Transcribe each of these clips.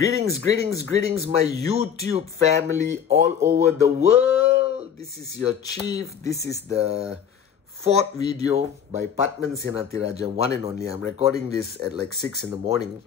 Greetings, greetings, greetings, my YouTube family all over the world. This is your chief. This is the fourth video by Pathman Senathirajah, one and only. I'm recording this at like 6 in the morning.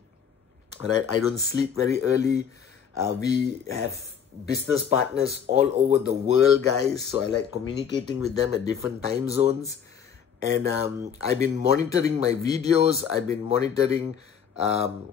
Right? I don't sleep very early. Uh, we have business partners all over the world, guys. So I like communicating with them at different time zones. And um, I've been monitoring my videos. I've been monitoring um,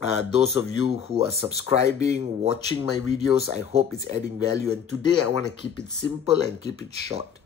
uh, those of you who are subscribing, watching my videos. I hope it's adding value. And today I want to keep it simple and keep it short.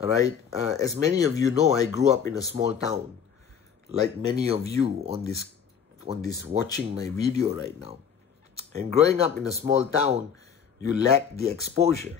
All right. Uh, as many of you know, I grew up in a small town, like many of you on this on this watching my video right now. And growing up in a small town, you lack the exposure.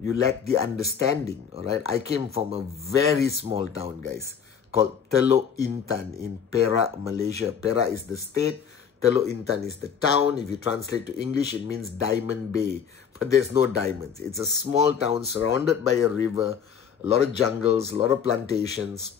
You lack the understanding. All right. I came from a very small town, guys, called Teluk Intan in Perak, Malaysia. Perak is the state. Teluk Intan is the town. If you translate to English, it means Diamond Bay. But there's no diamonds. It's a small town surrounded by a river, a lot of jungles, a lot of plantations.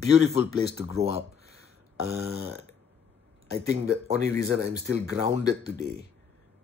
Beautiful place to grow up. Uh, I think the only reason I'm still grounded today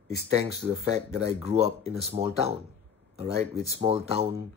is thanks to the fact that I grew up in a small town, all right, with small town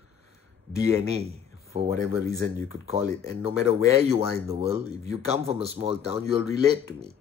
DNA, for whatever reason you could call it. And no matter where you are in the world, if you come from a small town, you'll relate to me,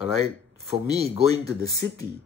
all right. For me, going to the city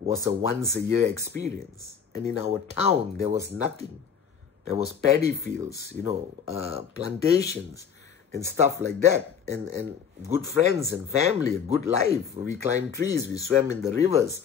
was a once a year experience. And in our town, there was nothing. There was paddy fields, you know, uh, plantations and stuff like that. And, and good friends and family, a good life. We climbed trees, we swam in the rivers,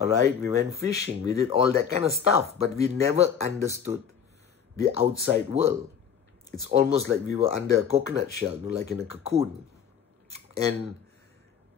all right? We went fishing, we did all that kind of stuff. But we never understood the outside world. It's almost like we were under a coconut shell, you know, like in a cocoon. And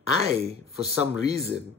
I, for some reason,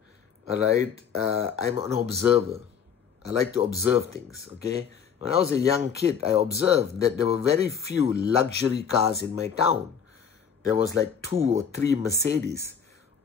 all right, uh, I'm an observer. I like to observe things, okay? When I was a young kid, I observed that there were very few luxury cars in my town. There was like two or three Mercedes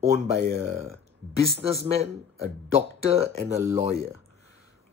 owned by a businessman, a doctor, and a lawyer.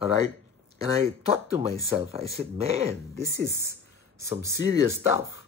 All right. And I thought to myself, I said, man, this is some serious stuff.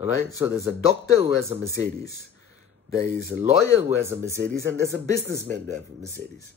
All right. So there's a doctor who has a Mercedes, there is a lawyer who has a Mercedes, and there's a businessman who has a Mercedes.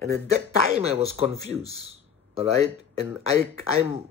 And at that time, I was confused all right? And i i'm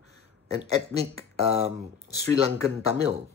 an ethnic um, sri lankan tamil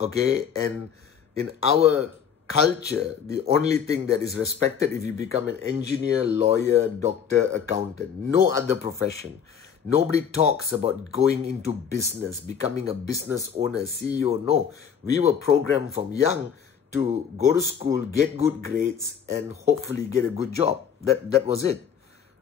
okay? And in our culture the only thing that is respected if you become an engineer lawyer doctor accountant no other profession nobody talks about going into business becoming a business owner ceo no. We were programmed from young to go to school get good grades and hopefully get a good job that that was it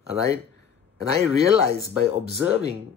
all right and I realized by observing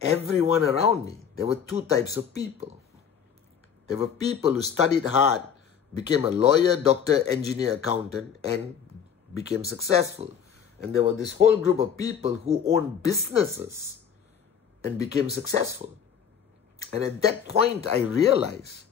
everyone around me, there were two types of people. There were people who studied hard, became a lawyer, doctor, engineer, accountant, and became successful. And there was this whole group of people who owned businesses and became successful. And at that point, I realized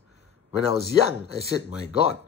when I was young, I said, My God,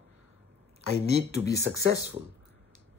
I need to be successful.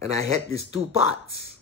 And I had these two parts.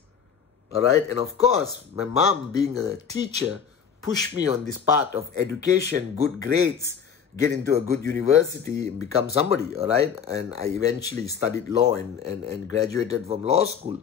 All right. And of course, my mom, being a teacher, pushed me on this part of education, good grades, get into a good university, and become somebody. All right. And I eventually studied law and, and, and graduated from law school.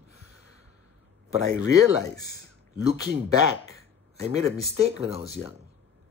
But I realized, looking back, I made a mistake when I was young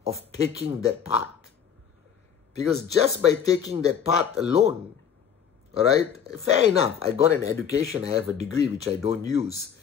of taking that part. Because just by taking that part alone, all right, fair enough. I got an education, I have a degree which I don't use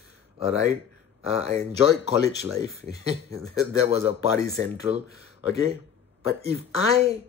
all right uh, i enjoyed college life. There was a party central okay? But if i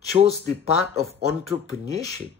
chose the path of entrepreneurship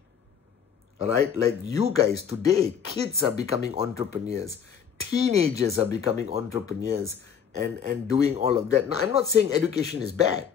all right like you guys today kids are becoming entrepreneurs teenagers are becoming entrepreneurs and and doing all of that. Now i'm not saying education is bad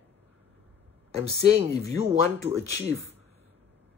i'm saying if you want to achieve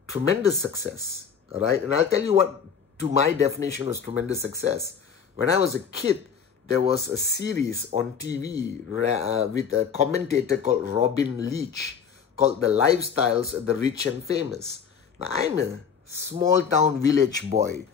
tremendous success all right? And i'll tell you what to my definition was tremendous success. When I was a kid, there was a series on TV uh, with a commentator called Robin Leach called The Lifestyles of the Rich and Famous. Now, I'm a small town village boy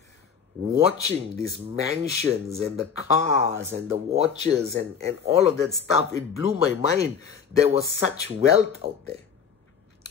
watching these mansions and the cars and the watches and, and all of that stuff. It blew my mind. There was such wealth out there.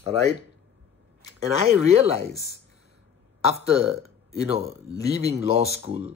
All right. And I realized after you know, leaving law school,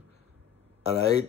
all right,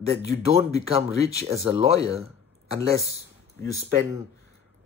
that you don't become rich as a lawyer unless you spend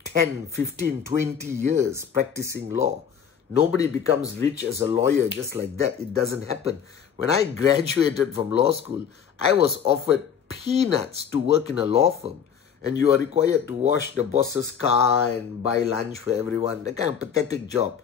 10, 15, 20 years practicing law. Nobody becomes rich as a lawyer just like that. It doesn't happen. When I graduated from law school, I was offered peanuts to work in a law firm. And you are required to wash the boss's car and buy lunch for everyone. That kind of pathetic job.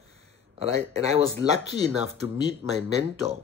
All right. And I was lucky enough to meet my mentor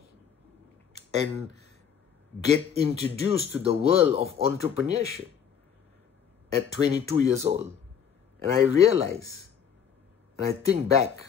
and get introduced to the world of entrepreneurship at 22 years old. And I realize, and I think back,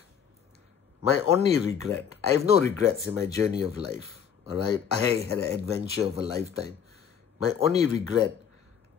my only regret, I have no regrets in my journey of life. All right. I had an adventure of a lifetime. My only regret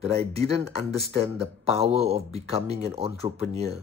that I didn't understand the power of becoming an entrepreneur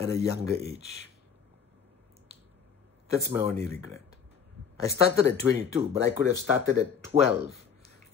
at a younger age. That's my only regret. I started at 22, but I could have started at 12,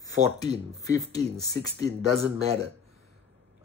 14, 15, 16, doesn't matter.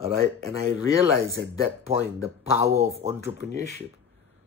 All right. And I realized at that point the power of entrepreneurship.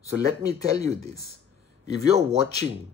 So let me tell you this. If you're watching,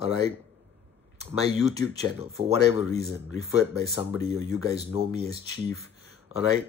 all right, my YouTube channel for whatever reason, referred by somebody or you guys know me as Chief, all right,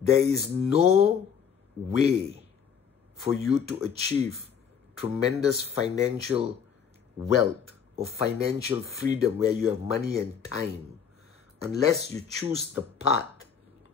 there is no way for you to achieve tremendous financial wealth or financial freedom where you have money and time unless you choose the path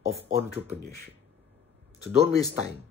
of entrepreneurship. So don't waste time.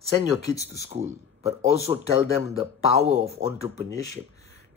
Send your kids to school, but also tell them the power of entrepreneurship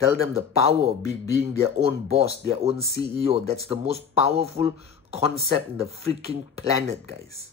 Tell them the power of be, being their own boss, their own CEO. That's the most powerful concept in the freaking planet, guys.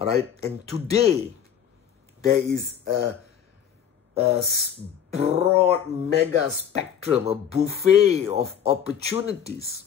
All right. And today, there is a, a broad mega spectrum, a buffet of opportunities,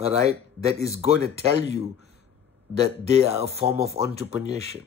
all right, that is going to tell you that they are a form of entrepreneurship.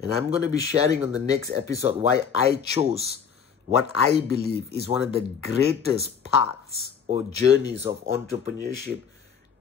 And I'm going to be sharing on the next episode why I chose what I believe is one of the greatest paths or journeys of entrepreneurship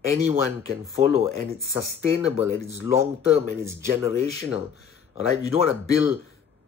anyone can follow and it's sustainable and it's long term and it's generational. All right you don't want to build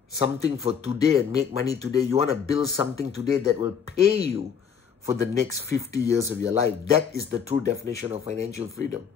something for today and make money today. You want to build something today that will pay you for the next 50 years of your life. That is the true definition of financial freedom.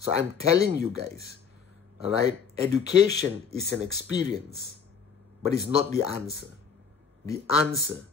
So i'm telling you guys all right education is an experience but it's not the answer the answer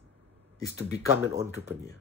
is to become an entrepreneur.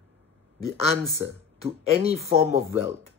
The answer to any form of wealth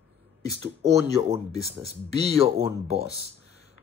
is to own your own business, be your own boss.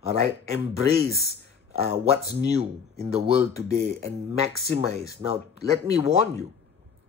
All right, embrace uh, what's new in the world today and maximize. Now, let me warn you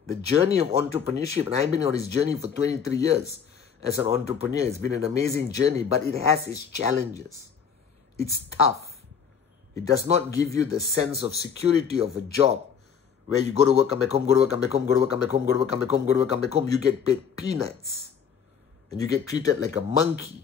the journey of entrepreneurship, and I've been on this journey for 23 years as an entrepreneur. It's been an amazing journey, but it has its challenges. It's tough. It does not give you the sense of security of a job where you go to work, come back home, go to work, come back home, go to work, come back home, go to work, come back home, go to work, come back home, you get paid peanuts. And you get treated like a monkey.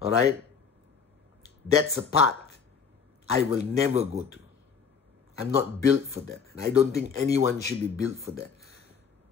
All right? That's a path I will never go to. I'm not built for that. And I don't think anyone should be built for that.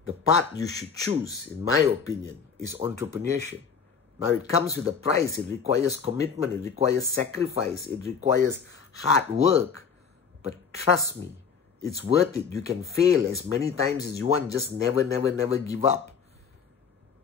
The path you should choose, in my opinion, is entrepreneurship. Now, it comes with a price. It requires commitment. It requires sacrifice. It requires hard work. But trust me, it's worth it. You can fail as many times as you want. Just never, never, never give up.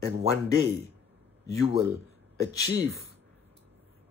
And one day, you will achieve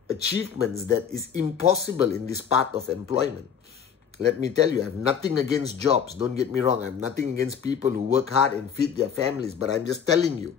achievements that is impossible in this part of employment. Let me tell you, I have nothing against jobs. Don't get me wrong. I have nothing against people who work hard and feed their families. But I'm just telling you,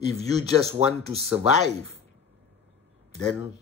if you just want to survive, then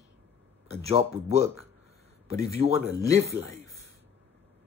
a job would work. But if you want to live life,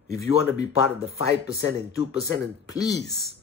if you want to be part of the 5% and 2%, and please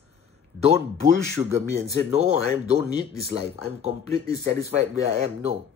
don't bull sugar me and say, no, I don't need this life. I'm completely satisfied where I am. No.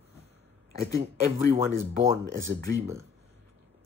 I think everyone is born as a dreamer.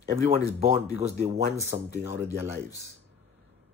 Everyone is born because they want something out of their lives.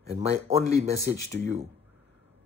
And my only message to you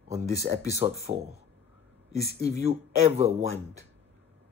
on this episode 4 is if you ever want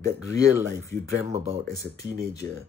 that real life you dream about as a teenager,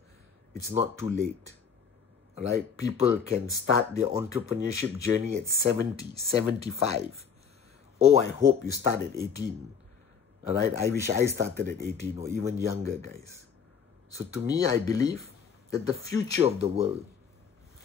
it's not too late right? People can start their entrepreneurship journey at 70, 75. Oh, I hope you start at 18. All right? I wish I started at 18 or even younger, guys. So to me, I believe that the future of the world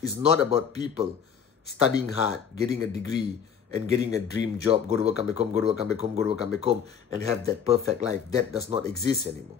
is not about people studying hard, getting a degree, and getting a dream job, go to work, come back home, go to work, come back home, go to work, come back home, and have that perfect life. That does not exist anymore.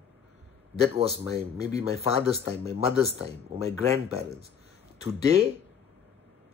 That was my maybe my father's time, my mother's time, or my grandparents. Today,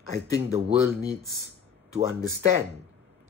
I think the world needs to understand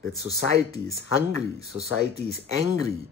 that society is hungry, society is angry,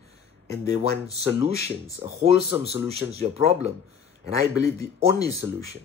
and they want solutions, wholesome solutions to your problem. And I believe the only solution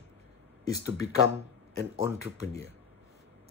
is to become an entrepreneur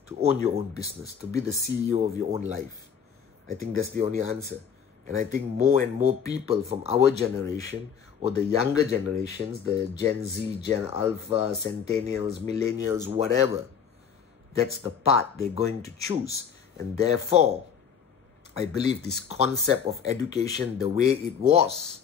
to own your own business, to be the CEO of your own life. I think that's the only answer. And I think more and more people from our generation or the younger generations, the Gen Z, Gen Alpha, Centennials, Millennials, whatever, that's the path they're going to choose. And therefore, I believe this concept of education, the way it was,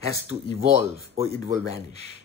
has to evolve or it will vanish.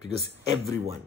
Because everyone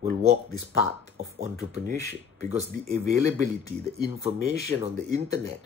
will walk this path of entrepreneurship because the availability, the information on the internet,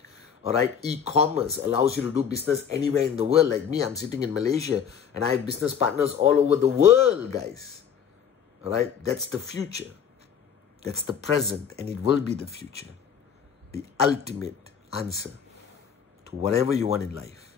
all right, e-commerce allows you to do business anywhere in the world. Like me, I'm sitting in Malaysia and I have business partners all over the world, guys. All right, that's the future. That's the present and it will be the future. The ultimate answer to whatever you want in life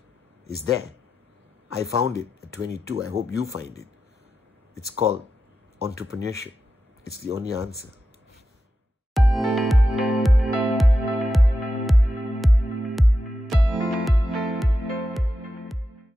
is there. I found it at 22. I hope you find it. It's called entrepreneurship. It's the only answer.